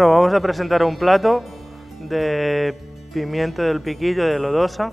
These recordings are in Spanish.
vamos a presentar un plato de pimiento del piquillo de lodosa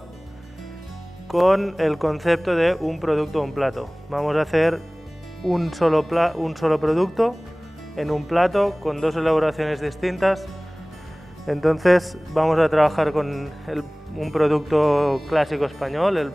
con el concepto de un producto un plato. Vamos a hacer un solo, un solo producto en un plato con dos elaboraciones distintas. Entonces vamos a trabajar con un producto clásico español, el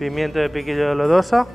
pimiento de piquillo de lodosa.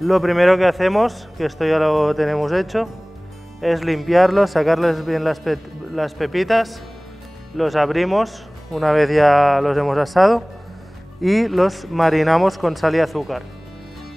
Lo primero que hacemos, que esto ya lo tenemos hecho, es limpiarlos, sacarles bien las, las pepitas, los abrimos una vez ya los hemos asado y los marinamos con sal y azúcar.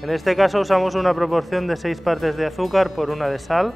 En este caso usamos una proporción de 6 partes de azúcar por una de sal.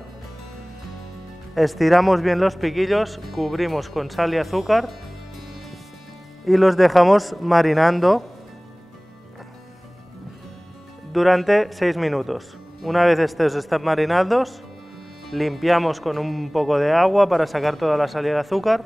Estiramos bien los piquillos, cubrimos con sal y azúcar y los dejamos marinando durante 6 minutos. Una vez estos están marinados, limpiamos con un poco de agua para sacar toda la sal y el azúcar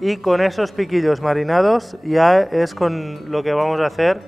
y con esos piquillos marinados ya es con lo que vamos a hacer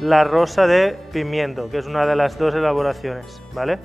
la rosa de pimiento, que es una de las dos elaboraciones, ¿vale?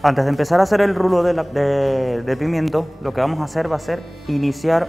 Antes de empezar a hacer el rulo de, pimiento, lo que vamos a hacer va a ser iniciar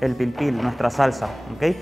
el pilpil, nuestra salsa, ¿ok?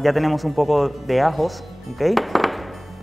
Ya tenemos un poco de ajos, ¿ok?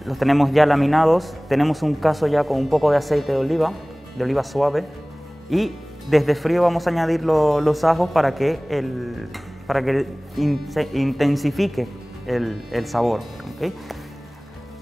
Los tenemos ya laminados, tenemos un caso ya con un poco de aceite de oliva, de oliva suave, y desde frío vamos a añadir los ajos para que, el, para que se intensifique el, sabor.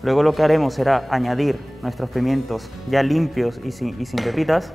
Luego lo que haremos será añadir nuestros pimientos ya limpios y sin, pepitas,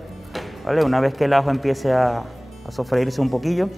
¿vale? una vez que el ajo empiece a, a sofreírse un poquillo.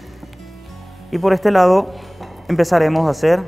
Y por este lado empezaremos a hacer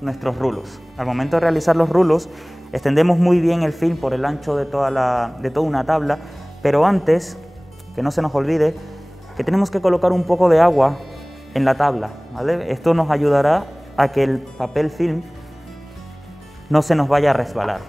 nuestros rulos. Al momento de realizar los rulos, extendemos muy bien el film por el ancho de toda, la, de toda una tabla, pero antes que no se nos olvide que tenemos que colocar un poco de agua en la tabla. Esto nos ayudará a que el papel film no se nos vaya a resbalar.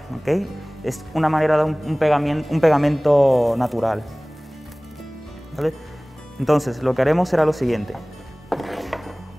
Es una manera de un, un pegamento, natural. Entonces, lo que haremos será lo siguiente.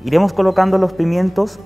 Iremos colocando los pimientos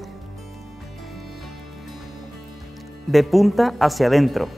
de punta hacia adentro.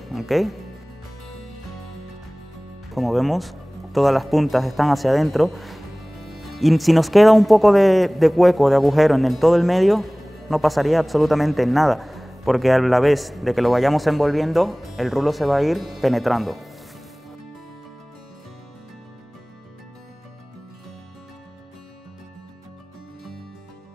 Como vemos, todas las puntas están hacia adentro. Y si nos queda un poco de, hueco, de agujero en todo el medio, no pasaría absolutamente nada, porque a la vez de que lo vayamos envolviendo, el rulo se va a ir penetrando.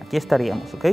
Aquí estaríamos, ¿ok?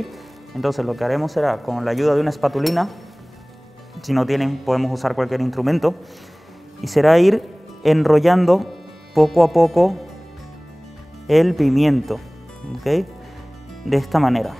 Entonces lo que haremos será, con la ayuda de una espatulina, si no tienen podemos usar cualquier instrumento, y será ir enrollando poco a poco el pimiento, ¿ok? De esta manera.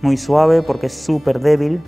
Muy suave porque es súper débil.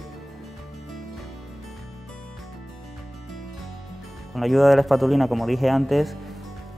Con la ayuda de la espatulina, como dije antes,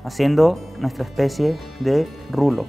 haciendo nuestra especie de rulo.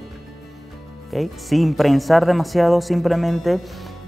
Sin prensar demasiado, simplemente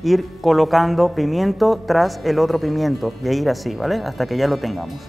ir colocando pimiento tras el otro pimiento y ir así, ¿vale? Hasta que ya lo tengamos.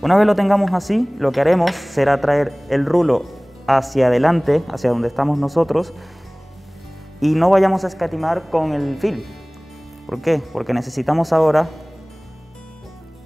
Una vez lo tengamos así, lo que haremos será traer el rulo hacia adelante, hacia donde estamos nosotros, y no vayamos a escatimar con el film. ¿Por qué? Porque necesitamos ahora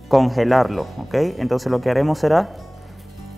congelarlo, ¿ok? Entonces lo que haremos será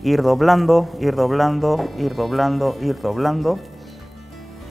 ir doblando, ir doblando, ir doblando, ir doblando.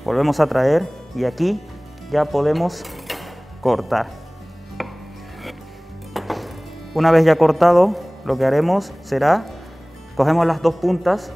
Volvemos a traer y aquí ya podemos cortar. Una vez ya cortado, lo que haremos será, cogemos las dos puntas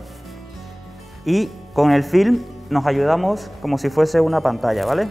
y con el film nos ayudamos como si fuese una pantalla, ¿vale?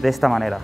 De esta manera.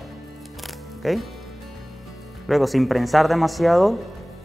Luego, sin prensar demasiado,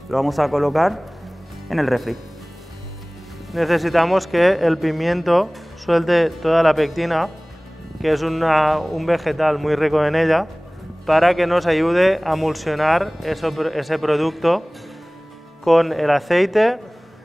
lo vamos a colocar en el refri. Necesitamos que el pimiento suelte toda la pectina que es un vegetal muy rico en ella, para que nos ayude a emulsionar ese producto con el aceite,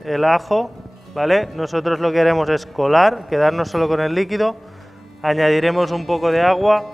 el ajo, ¿vale? Nosotros lo que haremos es colar, quedarnos solo con el líquido, añadiremos un poco de agua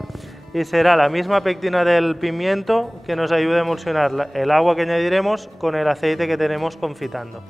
y será la misma pectina del pimiento que nos ayude a emulsionar el agua que añadiremos con el aceite que tenemos confitando.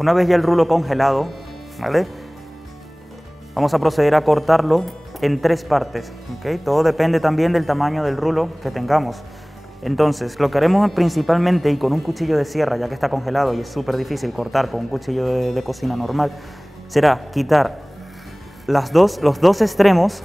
Una vez ya el rulo congelado, ¿vale? Vamos a proceder a cortarlo en tres partes. Todo depende también del tamaño del rulo que tengamos. Entonces, lo que haremos principalmente y con un cuchillo de sierra, ya que está congelado y es súper difícil cortar con un cuchillo de, cocina normal, será quitar dos, los dos extremos,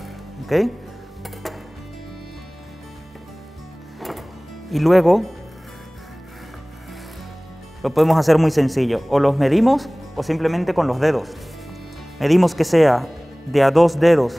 y luego lo podemos hacer muy sencillo, o los medimos o simplemente con los dedos. Medimos que sea de a dos dedos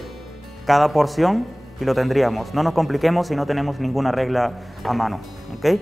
cada porción y lo tendríamos. No nos compliquemos si no tenemos ninguna regla a mano. ¿okay?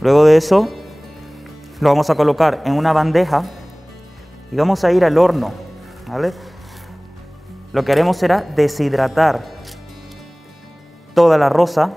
Luego de eso lo vamos a colocar en una bandeja y vamos a ir al horno. ¿vale? Lo que haremos será deshidratar toda la rosa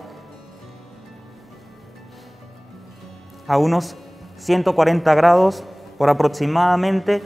a unos 140 grados por aproximadamente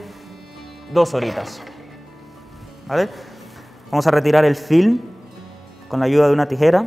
dos horitas. Vamos a retirar el film con la ayuda de una tijera.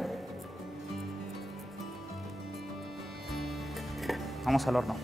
Vamos al horno.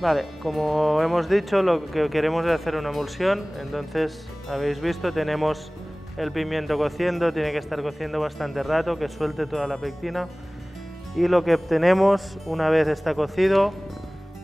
Vale, como hemos dicho, lo que queremos es hacer una emulsión, entonces habéis visto, tenemos el pimiento cociendo, tiene que estar cociendo bastante rato, que suelte toda la pectina. Y lo que obtenemos una vez está cocido,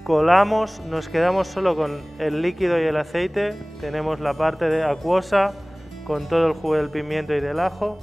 colamos, nos quedamos solo con el líquido y el aceite, tenemos la parte de acuosa con todo el jugo del pimiento y del ajo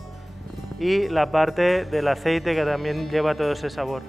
y la parte del aceite que también lleva todo ese sabor.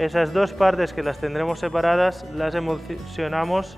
Esas dos partes que las tendremos separadas las emulsionamos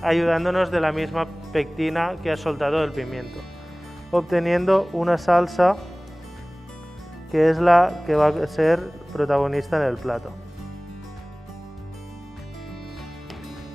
ayudándonos de la misma pectina que ha soltado el pimiento, obteniendo una salsa que es la que va a ser protagonista en el plato.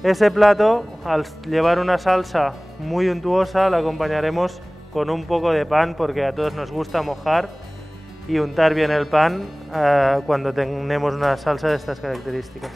Ese plato, al llevar una salsa muy untuosa, la acompañaremos con un poco de pan porque a todos nos gusta mojar y untar bien el pan eh, cuando tenemos una salsa de estas características.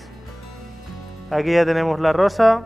Aquí ya tenemos la rosa,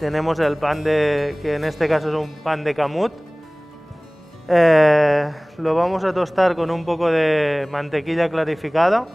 tenemos el pan de, que en este caso es un pan de camut. Eh, lo vamos a tostar con un poco de mantequilla clarificada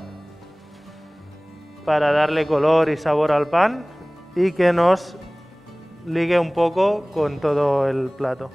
para darle color y sabor al pan y que nos ligue un poco con todo el plato.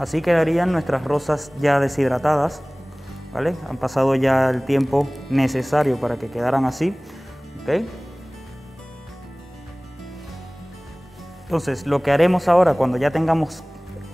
Así quedarían nuestras rosas ya deshidratadas, ¿vale? Han pasado ya el tiempo necesario para que quedaran así, Entonces, lo que haremos ahora cuando ya tengamos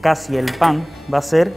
casi el pan va a ser,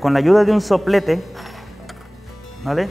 con la ayuda de un soplete, ¿vale?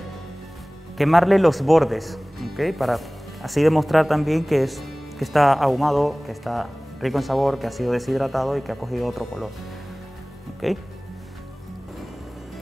Quemarle los bordes, Para así demostrar también que, es, que está ahumado, que está rico en sabor, que ha sido deshidratado y que ha cogido otro color.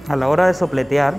A la hora de sopletear,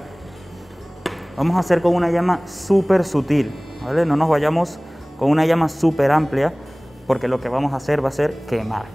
vamos a hacer con una llama súper sutil, ¿vale? No nos vayamos con una llama súper amplia, porque lo que vamos a hacer va a ser quemar,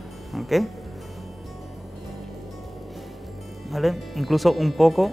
¿Vale? Incluso un poco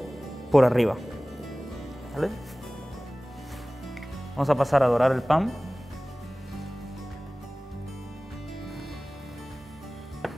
por arriba. Vamos a pasar a dorar el pan.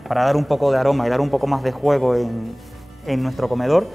Para dar un poco de aroma y dar un poco más de juego en, nuestro comedor.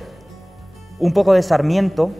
Un poco de sarmiento,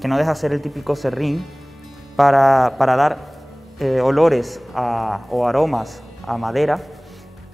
que no deja ser el típico serrín, para, dar eh, olores o aromas a madera.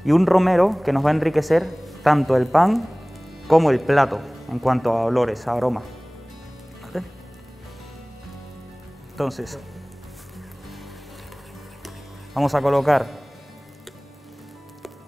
Y un romero que nos va a enriquecer tanto el pan como el plato en cuanto a olores, a aroma. Entonces, vamos a colocar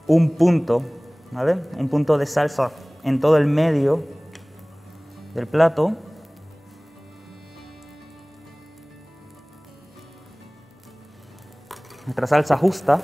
un punto, ¿vale? Un punto de salsa en todo el medio del plato. Nuestra salsa justa.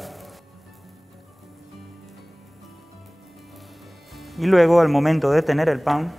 Y luego al momento de tener el pan,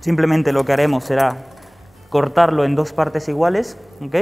simplemente lo que haremos será cortarlo en dos partes iguales, ¿ok?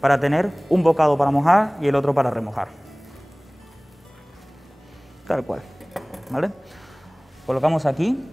Para tener un bocado para mojar y el otro para remojar tal cual, ¿vale? Colocamos aquí.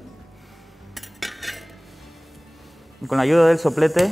Y con la ayuda del soplete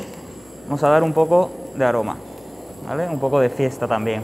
vamos a dar un poco de aroma, ¿vale? Un poco de fiesta también.